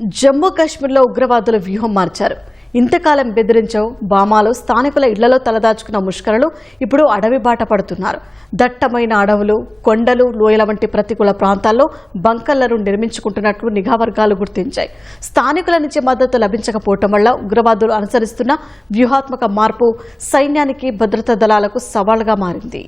జమ్మూ కాశ్మీర్లో ఉగ్రవాదులు వ్యూహం మార్చారు. ఇంతకాలం బెదిరించవు బామాలు స్థానికుల ఇళ్ళలో తలదాచుకున్న ముష్కరలు ఇప్పుడు అడవి బాట పడుతున్నారు. దట్టమైన అడవులు కొండలు లోయల వంటి ప్రతికూల ప్రాంతాల్లో బంకర్లను నిర్మించుకుంటున్నట్లు నిఘా వర్గాలు గుర్తించాయి. స్థానికుల నుంచి మద్దతు లభించకపోవటం వల్ల ఉగ్రవాదులు అనుసరిస్తున్న వ్యూహాత్మక మార్పు సైన్యానికి భద్రతా దళాలకు సవాల్గా మారింది.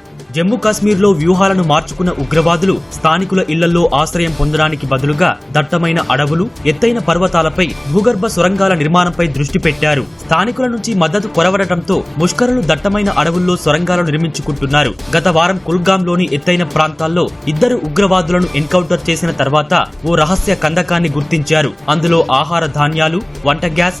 జమ్మూ కాశ్మీర్లో వ్యూహాలను మార్చుకున్న ఉగ్రవాదులు స్థానికుల ఇళ్ళలో ఆశ్రయం పొందడానికి బదులుగా దట్టమైన అడవులు ఎత్తైన పర్వతాలపై భూగర్భ సొరంగాల నిర్మాణంపై దృష్టి పెట్టారు. స్థానికుల నుంచి మద్దతు కొరవడటంతో ముష్కరులు దట్టమైన అడవుల్లో సొరంగాలు నిర్మించుకుంటున్నారు. గత వారం కుల్గాంలోని ఎత్తైన ప్రాంతాల్లో ఇద్దరు ఉగ్రవాదులను ఎన్కౌంటర్ చేసిన తర్వాత ఓ రహస్య కందకాన్ని గుర్తించారు. అందులో ఆహార ధాన్యాలు వంట గ్యాస్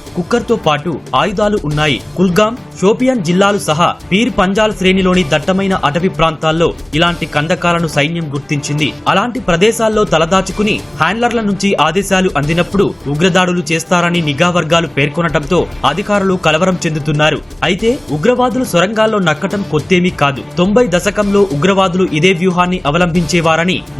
కుక్కర్తో పాటు ఆయుధాలు ఉన్నాయి. కుల్గాం షోపియాన్ జిల్లాలు సహా పీర్ పంజాల్ శ్రేణిలోని దట్టమైన అటవీ ప్రాంతాల్లో ఇలాంటి కందకాలను సైన్యం గుర్తించింది. అలాంటి ప్రదేశాల్లో తలదాచుకుని హ్యాండ్లర్ల నుంచి ఆదేశాలు అందినప్పుడు ఉగ్రదాడులు చేస్తారని నిఘా వర్గాలు పేర్కొనటంతో అధికారులు కలవరం చెందుతున్నారు. అయితే ఉగ్రవాదులు సొరంగాల్లో నక్కటం కొత్తేమీ కాదు. తొంభై దశకంలో ఉగ్రవాదులు ఇదే వ్యూహాన్ని అవలంబించేవారని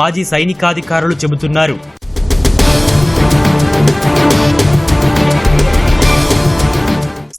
మాజీ సైనికాధికారులు చెబుతున్నారు.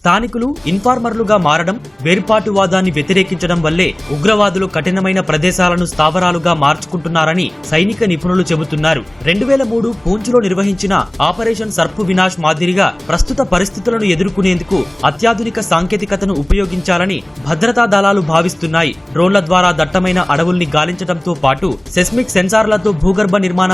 స్థానికులు ఇన్ఫార్మర్లుగా మారడం వేర్పాటువాదాన్ని వ్యతిరేకించడం వల్లే ఉగ్రవాదులు కఠినమైన ప్రదేశాలను స్థావరాలుగా మార్చుకుంటున్నారని సైనిక నిపుణులు చెబుతున్నారు. రెండు వేల మూడు పూంచ్లో నిర్వహించిన ఆపరేషన్ సర్పు వినాష్ మాదిరిగా ప్రస్తుత పరిస్థితులను ఎదుర్కొనేందుకు అత్యాధునిక సాంకేతికతను ఉపయోగించాలని భద్రతా దళాలు భావిస్తున్నాయి. డ్రోన్ల ద్వారా దట్టమైన అడవుల్ని గాలించడంతో పాటు సెస్మిక్ సెన్సార్లతో భూగర్భ నిర్మాణ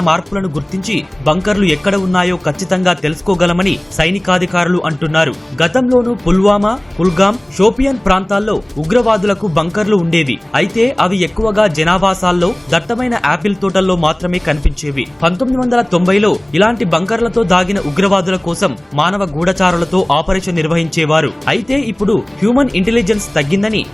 మార్పులను గుర్తించి బంకర్లు ఎక్కడ ఉన్నాయో ఖచ్చితంగా తెలుసుకోగలమని సైనికాధికారులు అంటున్నారు. గతంలోనూ పుల్వామా కుల్గాం షోపియన్ ప్రాంతాల్లో ఉగ్రవాదులకు బంకర్లు ఉండేవి. అయితే అవి ఎక్కువగా జనావాసాల్లో దట్టమైన యాపిల్ తోటల్లో మాత్రమే కనిపించేవి. పంతొమ్మిది వందల తొంభైలో ఇలాంటి బంకర్లతో దాగిన ఉగ్రవాదుల కోసం మానవ గూఢచారులతో ఆపరేషన్ నిర్వహించేవారు. అయితే ఇప్పుడు హ్యూమన్ ఇంటెలిజెన్స్ తగ్గిందని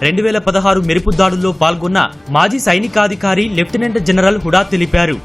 రెండు వేల పదహారు మెరుపు దాడుల్లో పాల్గొన్న మాజీ సైనికాధికారి లెఫ్టినెంట్ జనరల్ హుడా తెలిపారు.